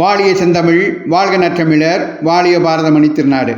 வாழிய செந்தமிழ் வாழ்க நற்றமிழர் வாழிய பாரதமணி திருநாடு.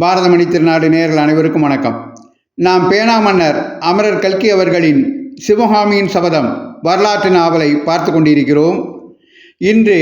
பாரதமணி திருநாடு நேர்கள் அனைவருக்கும் வணக்கம். நாம் பேனா மன்னர் அமரர் கல்கி அவர்களின் சிவகாமியின் சபதம் வரலாற்று நாவலை பார்த்து கொண்டிருக்கிறோம். இன்று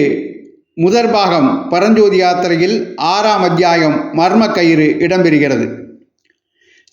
முதற் பாகம் பரஞ்சோதி யாத்திரையில் ஆறாம் அத்தியாயம் மர்ம கயிறு இடம்பெறுகிறது.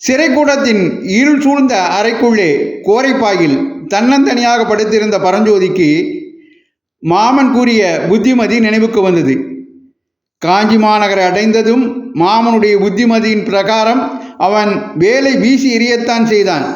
சிறைக்கூடத்தின் இருள் சூழ்ந்த அறைக்குள்ளே கோரைப்பாயில் தன்னந்தனியாக படுத்திருந்த பரஞ்சோதிக்கு மாமன் கூறிய புத்திமதி நினைவுக்கு வந்தது. காஞ்சி மாநகரை அடைந்ததும் மாமனுடைய புத்திமதியின் பிரகாரம் அவன் வேலை வீசி எறியத்தான் செய்தான்.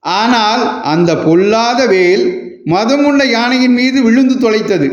ஆனால் அந்த பொல்லாத வேல் மதமுள்ள யானையின் மீது விழுந்து தொலைத்தது.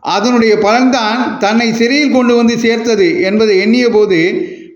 அதனுடைய பலன்தான் தன்னை சிறையில் கொண்டு வந்து சேர்த்தது என்பதை எண்ணிய போது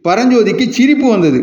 பரஞ்சோதிக்கு சிரிப்பு வந்தது.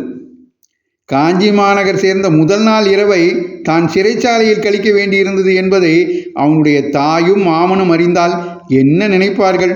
காஞ்சி மாநகர் சேர்ந்த முதல் நாள் இரவை தான் சிறைச்சாலையில் கழிக்க வேண்டியிருந்தது என்பதை அவனுடைய தாயும் மாமனும் அறிந்தால் என்ன நினைப்பார்கள்?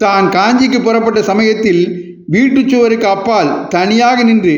தான் காஞ்சிக்கு புறப்பட்ட சமயத்தில் வீட்டுச் சுவருக்கு அப்பால் தனியாக நின்று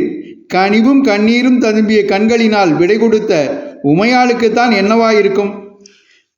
கனிவும் கண்ணீரும் ததும்பிய கண்களினால் விடை கொடுத்த உமையாளுக்குத்தான் என்னவாயிருக்கும்?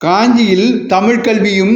காஞ்சியில் தமிழ் கல்வியும்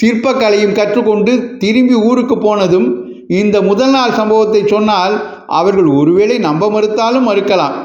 சிற்பக்கலையும் கற்றுக்கொண்டு திரும்பி ஊருக்கு போனதும் இந்த முதல் நாள் சம்பவத்தை சொன்னால் அவர்கள் ஒருவேளை நம்ப மறுத்தாலும் மறுக்கலாம்.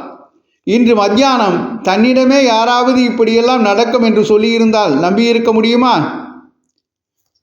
இன்று மத்தியானம் தன்னிடமே யாராவது இப்படியெல்லாம் நடக்கும் என்று சொல்லியிருந்தால் நம்பியிருக்க முடியுமா?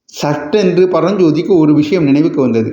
சட்டென்று பரஞ்சோதிக்கு ஒரு விஷயம் நினைவுக்கு வந்தது.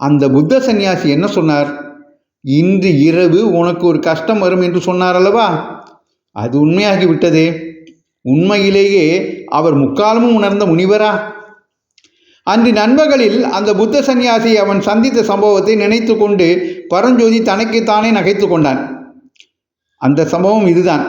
அந்த புத்த சந்நியாசி என்ன சொன்னார்? இன்று இரவு உனக்கு ஒரு கஷ்டம் வரும் என்று சொன்னார் அல்லவா அது உண்மையாகி விட்டதே உண்மையிலேயே அவர் முக்காலமும் உணர்ந்த முனிவரா? அன்று நண்பர்களில் அந்த புத்த சந்நியாசியை அவன் சந்தித்த சம்பவத்தை நினைத்து கொண்டு பரஞ்சோதி தனக்குத்தானே நகைத்து கொண்டான். அந்த சம்பவம் இதுதான்.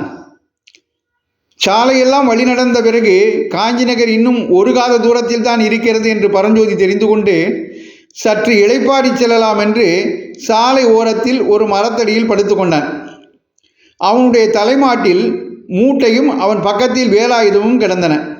சாலையெல்லாம் வழி நடந்த பிறகு காஞ்சி நகர் இன்னும் ஒரு கால தூரத்தில் தான் இருக்கிறது என்று பரஞ்சோதி தெரிந்து கொண்டு சற்று இளைப்பாடி செல்லலாம் என்று சாலை ஓரத்தில் ஒரு மரத்தடியில் படுத்துக்கொண்டான் அவனுடைய தலைமாட்டில் மூட்டையும் அவன் பக்கத்தில் வேலாயுதமும் கிடந்தன.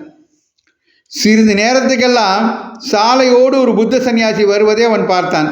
சிறிது நேரத்துக்கெல்லாம் சாலையோடு ஒரு புத்த சன்னியாசி வருவதை அவன் பார்த்தான்.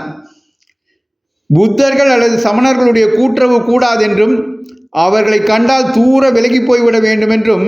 புத்தர்கள் அல்லது சமணர்களுடைய கூற்றவு கூடாதென்றும் அவர்களை கண்டால் தூர விலகி போய்விட வேண்டும் என்றும்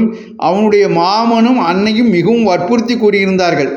அவனுடைய மாமனும் அன்னையும் மிகவும் வற்புறுத்தி கூறியிருந்தார்கள்.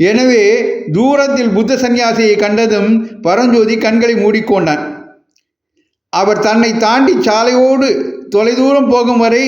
எனவே தூரத்தில் புத்த சந்நியாசியை கண்டதும் பரஞ்சோதி கண்களை மூடிக்கொண்டான். அவர் தன்னை தாண்டி சாலையோடு தொலைதூரம் போகும் வரை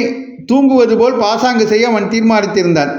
தூங்குவது போல் பாசாங்கு செய்ய அவன் தீர்மானித்திருந்தான்.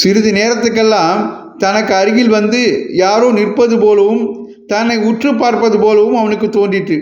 சிறிது நேரத்துக்கெல்லாம் தனக்கு அருகில் வந்து யாரோ நிற்பது போலவும் தன்னை உற்று பார்ப்பது போலவும் அவனுக்கு தோன்றிற்று.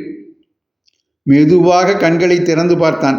மெதுவாக கண்களை திறந்து பார்த்தான்.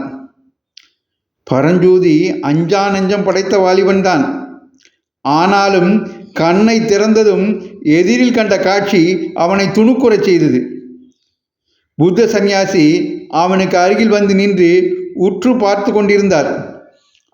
பரஞ்சோதி அஞ்சா நஞ்சம் படைத்த வாலிபன் தான் ஆனாலும் கண்ணை திறந்ததும் எதிரில் கண்ட காட்சி அவனை துணுக்குறச் செய்தது. புத்த சந்நியாசி அவனுக்கு அருகில் வந்து நின்று உற்று பார்த்து கொண்டிருந்தார்.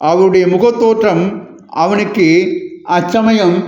அவருடைய முகத்தோற்றம் அவனுக்கு அச்சமயம்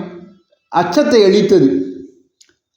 அச்சத்தை அளித்தது.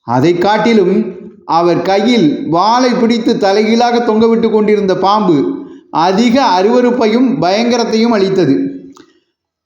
அதை காட்டிலும் அவர் கையில் வாளை பிடித்து தலைகீழாக தொங்கவிட்டு கொண்டிருந்த பாம்பு அதிக அருவருப்பையும் பயங்கரத்தையும் அளித்தது.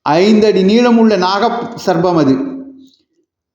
ஐந்தடி நீளமுள்ள நாக சர்பம் அது.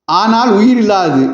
ஆனால் உயிர் இல்லாதது.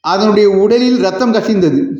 அதனுடைய உடலில் ரத்தம் கசிந்தது.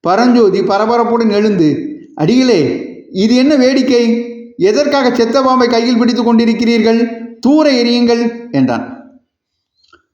பரஞ்சோதி பரபரப்புடன் எழுந்து அடிகளே இது என்ன வேடிக்கை? எதற்காக செத்த பாம்பை கையில் பிடித்து கொண்டிருக்கிறீர்கள்? தூர எரியுங்கள் என்றான்.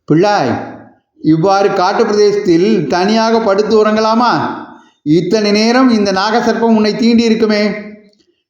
பிள்ளாய் இவ்வாறு காட்டு பிரதேசத்தில் தனியாக படுத்து உறங்கலாமா? இத்தனை நேரம் இந்த நாகசர்ப்பம் உன்னை தீண்டி இருக்குமே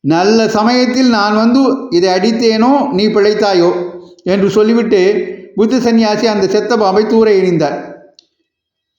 நல்ல சமயத்தில் நான் வந்து இதை அடித்தேனோ நீ பிழைத்தாயோ என்று சொல்லிவிட்டு புத்த சன்னியாசி அந்த செத்த பாம்பை தூர எறிந்தார்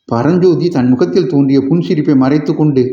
பரஞ்சோதி தன் முகத்தில் தோன்றிய புன்சிரிப்பை மறைத்து கொண்டு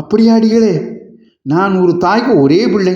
அப்படியாடிகளே நான் ஒரு தாய்க்கு ஒரே பிள்ளை.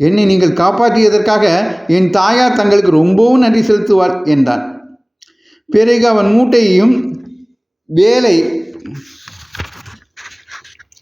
என்னை நீங்கள் காப்பாற்றியதற்காக என் தாயார் தங்களுக்கு ரொம்பவும் நன்றி செலுத்துவார் என்றான். பிறகு அவன் மூட்டையையும் வேலை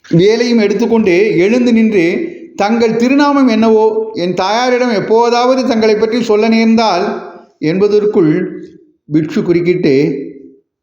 வேலையும் எடுத்துக்கொண்டு எழுந்து நின்று தங்கள் திருநாமம் என்னவோ? என் தாயாரிடம் எப்போதாவது தங்களை பற்றி சொல்ல நேர்ந்தால்? என்பதற்குள் பிட்சு குறுக்கிட்டு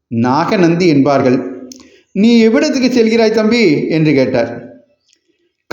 நாகநந்தி என்பார்கள். நீ எவ்விடத்துக்கு செல்கிறாய் தம்பி? என்று கேட்டார்.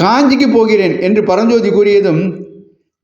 காஞ்சிக்கு போகிறேன் என்று பரஞ்சோதி கூறியதும்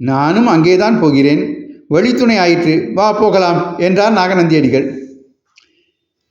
நானும் அங்கேதான் போகிறேன். வழித்துணை ஆயிற்று வா போகலாம் என்றார் நாகநந்தி அடிகள்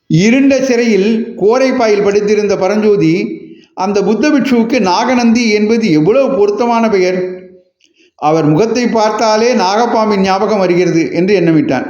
இருண்ட சிறையில் கோரைப்பாயில் படுத்திருந்த பரஞ்சோதி அந்த புத்த பிட்சுவுக்கு நாகநந்தி என்பது எவ்வளவு பொருத்தமான பெயர். அவர் முகத்தை பார்த்தாலே நாகப்பாம்பின் ஞாபகம் வருகிறது என்று எண்ணமிட்டான்.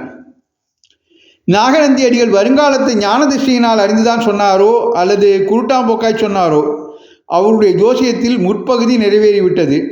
நாகநந்தி அடிகள் வருங்காலத்தை ஞானதிஷ்டியினால் அறிந்துதான் சொன்னாரோ அல்லது குருட்டாம்போக்காய் சொன்னாரோ? அவருடைய ஜோசியத்தில் முற்பகுதி நிறைவேறிவிட்டது.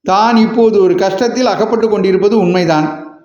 தான் இப்போது ஒரு கஷ்டத்தில் அகப்பட்டு கொண்டிருப்பது உண்மைதான்.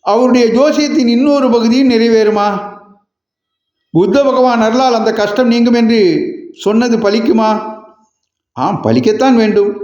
அவருடைய ஜோசியத்தின் இன்னொரு பகுதியும் நிறைவேறுமா? புத்த பகவான் அருளால் அந்த கஷ்டம் நீங்கும் என்று சொன்னது பலிக்குமா? ஆம் பலிக்கத்தான் வேண்டும்.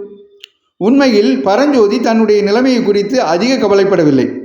உண்மையில் பரஞ்சோதி தன்னுடைய நிலைமையை குறித்து அதிக கவலைப்படவில்லை.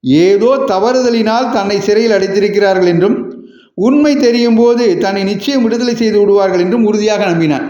ஏதோ தவறுதலினால் தன்னை சிறையில் அடைத்திருக்கிறார்கள் என்றும் உண்மை தெரியும் போது தன்னை நிச்சயம் விடுதலை செய்து விடுவார்கள் என்றும் உறுதியாக நம்பினான்.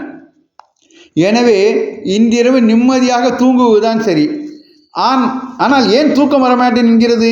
எனவே இன்றிரவு நிம்மதியாக தூங்குவதுதான் சரி. ஆன் ஆனால் ஏன் தூக்கம் வரமாட்டேன் என்கிறது?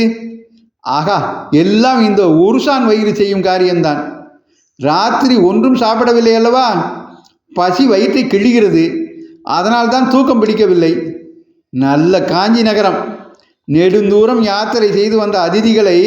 ஆகா எல்லாம் இந்த ஒருசான் வயிறு செய்யும் காரியம்தான். ராத்திரி ஒன்றும் சாப்பிடவில்லை அல்லவா? பசி வயிற்றை கிழிகிறது. அதனால் தான் தூக்கம் பிடிக்கவில்லை. நல்ல காஞ்சி நகரம். நெடுந்தூரம் யாத்திரை செய்து வந்த அதிதிகளை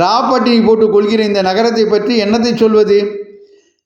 ராப்பட்டினி போட்டு கொள்கிற இந்த நகரத்தை பற்றி என்னத்தை சொல்வது?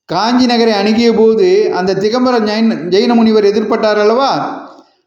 காஞ்சி நகரை அணுகிய போது அந்த திகம்பர ஜெயின் ஜெயின முனிவர் எதிர்பட்டார் அல்லவா?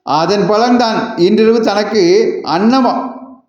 அதன் பலன்தான் இன்றிரவு தனக்கு அன்னம்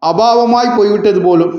அபாவமாய் போய்விட்டது போலும்.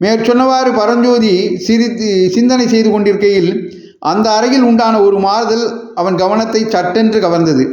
மேற்சொன்னவாறு பரஞ்சோதி சிரித்து சிந்தனை செய்து கொண்டிருக்கையில் அந்த அறையில் உண்டான ஒரு மாறுதல் அவன் கவனத்தை சட்டென்று கவர்ந்தது.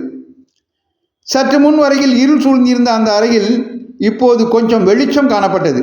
சற்று முன் வரையில் இருள் சூழ்ந்திருந்த அந்த அறையில் இப்போது கொஞ்சம் வெளிச்சம் காணப்பட்டது.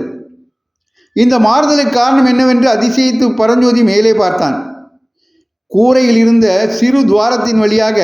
இந்த மாறுதலுக்கு காரணம் என்னவென்று அதிசயித்து பரஞ்சோதி மேலே பார்த்தான். கூரையில் இருந்த சிறு துவாரத்தின் வழியாக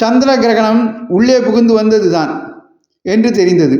சந்திர கிரகணம் உள்ளே புகுந்து வந்ததுதான் என்று தெரிந்தது.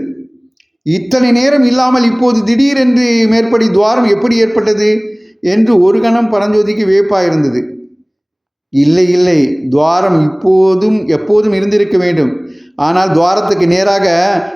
இத்தனை நேரம் இல்லாமல் இப்போது திடீரென்று மேற்படி துவாரம் எப்படி ஏற்பட்டது என்று ஒரு கணம் பரஞ்சோதிக்கு வியப்பாயிருந்தது இல்லை இல்லை துவாரம் இப்போதும் எப்போதும் இருந்திருக்க வேண்டும். ஆனால் துவாரத்துக்கு நேராக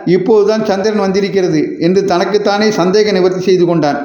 இப்போதுதான் சந்திரன் வந்திருக்கிறது என்று தனக்குத்தானே சந்தேக நிவர்த்தி செய்து கொண்டான்.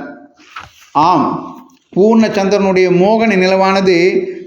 ஆம் பூர்ண சந்திரனுடைய மோகன நிலவானது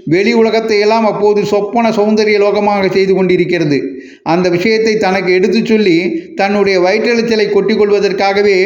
வெளி உலகத்தை எல்லாம் அப்போது சொப்பன சௌந்தரிய லோகமாக செய்து கொண்டிருக்கிறது. அந்த விஷயத்தை தனக்கு எடுத்துச் சொல்லி தன்னுடைய வயிற்றெழுச்சலை கொட்டிக் கொள்வதற்காகவே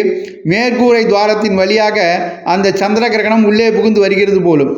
மேற்கூரை துவாரத்தின் வழியாக அந்த சந்திர கிரகணம் உள்ளே புகுந்து வருகிறது போலும்.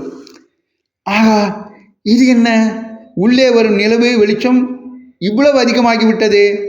ஆகா இது என்ன? உள்ளே வரும் நிலவு வெளிச்சம் இவ்வளவு அதிகமாகிவிட்டது.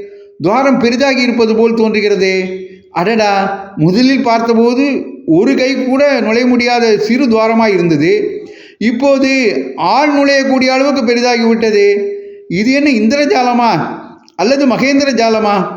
துவாரம் பெரிதாகி இருப்பது போல் தோன்றுகிறது. அடடா முதலில் பார்த்தபோது ஒரு கை கூட நுழைய முடியாத சிறு துவாரமாக இருந்தது. இப்போது ஆள் நுழையக்கூடிய அளவுக்கு பெரிதாகிவிட்டது. இது என்ன இந்திரஜாலமா அல்லது மகேந்திர ஜாலமா?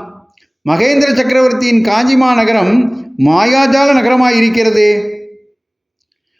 மகேந்திர சக்கரவர்த்தியின் காஞ்சிமா நகரம் மாயாஜால நகரமாக இருக்கிறது.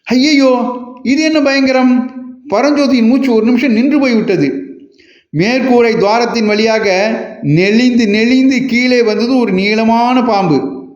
ஐயையோ இது என்ன பயங்கரம்? பரஞ்சோதியின் மூச்சு ஒரு நிமிஷம் நின்று போய்விட்டது. மேற்கூரை துவாரத்தின் வழியாக நெளிந்து நெளிந்து கீழே வந்தது ஒரு நீளமான பாம்பு.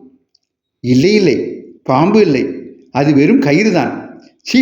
இல்லை இல்லை பாம்பு இல்லை. அது வெறும் கயிறு தான் சி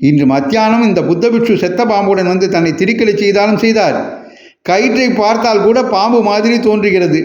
இன்று மத்தியானம் இந்த புத்தபிட்சு செத்த பாம்புடன் வந்து தன்னை திருக்கலை செய்தாலும் செய்தார். கயிற்றை பார்த்தால் கூட பாம்பு மாதிரி தோன்றுகிறது.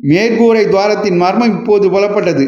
மேற்கூரை துவாரத்தின் மர்மம் இப்போது புலப்பட்டது.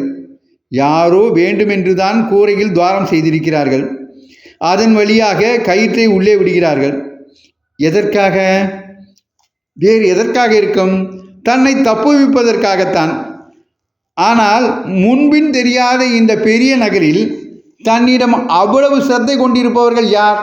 யாரோ வேண்டுமென்று தான் கூரையில் துவாரம் செய்திருக்கிறார்கள். அதன் வழியாக கயிற்றை உள்ளே விடுகிறார்கள். எதற்காக? வேறு எதற்காக இருக்கும்? தன்னை தப்புவிப்பதற்காகத்தான். ஆனால் முன்பின் தெரியாத இந்த பெரிய நகரில் தன்னிடம் அவ்வளவு சிரத்தை கொண்டிருப்பவர்கள் யார்?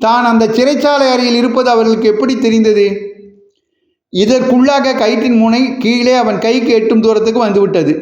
தான் அந்த சிறைச்சாலை அறையில் இருப்பது அவர்களுக்கு எப்படி தெரிந்தது? இதற்குள்ளாக கயிற்றின் முனை கீழே அவன் கைக்கு எட்டும் தூரத்துக்கு வந்துவிட்டது.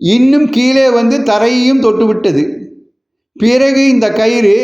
இன்னும் கீழே வந்து தரையையும் தொட்டுவிட்டது. பிறகு இந்த கயிறு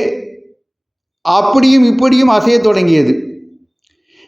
அப்படியும் இப்படியும் அசையத் தொடங்கியது.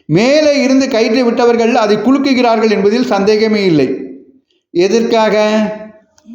மேலே இருந்து கயிற்றை விட்டவர்கள் அதை குலுக்குகிறார்கள் என்பதில் சந்தேகமே இல்லை. எதற்காக?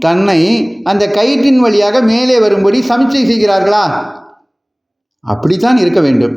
தன்னை அந்த கயிற்றின் வழியாக மேலே வரும்படி சமிச்சை செய்கிறார்களா? அப்படித்தான் இருக்க வேண்டும்.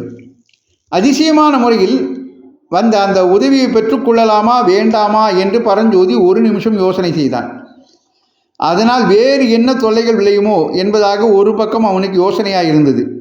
அதிசயமான முறையில் வந்த அந்த உதவியை பெற்றுக்கொள்ளலாமா வேண்டாமா என்று பரஞ்சோதி ஒரு நிமிஷம் யோசனை செய்தான். அதனால் வேறு என்ன தொல்லைகள் விளையுமோ என்பதாக ஒரு பக்கம் அவனுக்கு யோசனையாக இருந்தது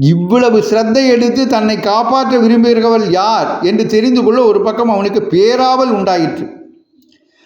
இவ்வளவு சிரத்தை எடுத்து தன்னை காப்பாற்ற விரும்புகிறவள் யார் என்று தெரிந்து கொள்ள ஒரு பக்கம் அவனுக்கு பேராவல் உண்டாயிற்று.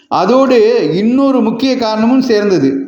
அதோடு இன்னொரு முக்கிய காரணமும் சேர்ந்தது.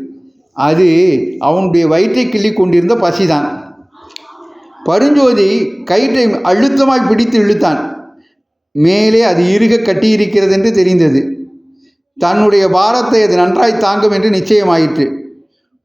அது அவனுடைய வயிற்றை கிள்ளி கொண்டிருந்த பசிதான். பருஞ்சோதி கயிற்றை அழுத்தமாய் பிடித்து இழுத்தான். மேலே அது இறுக கட்டியிருக்கிறது என்று தெரிந்தது. தன்னுடைய பாரத்தை அது நன்றாய் தாங்கும் என்று நிச்சயமாயிற்று.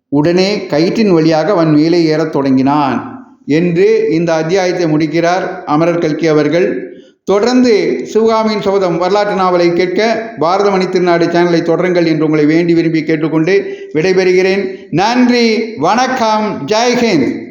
உடனே கயிற்றின் வழியாக அவன் மேலே ஏறத் தொடங்கினான். என்று இந்த அத்தியாயத்தை முடிக்கிறார் அமரர் கல்கி அவர்கள். தொடர்ந்து சிவகாமியின் சபதம் வரலாற்று நாவலை கேட்க பாரதமணி திருநாடு சேனலை தொடருங்கள் என்று உங்களை வேண்டி விரும்பி கேட்டுக்கொண்டு விடைபெறுகிறேன். நன்றி வணக்கம் ஜெய்ஹிந்த்